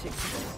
predictable.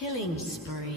Killing spree.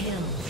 Kill.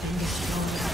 공격 들어옵니다.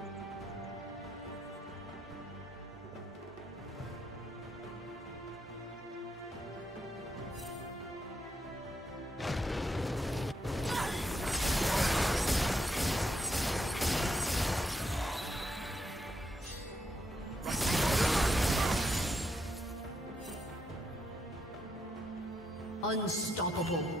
Unstoppable.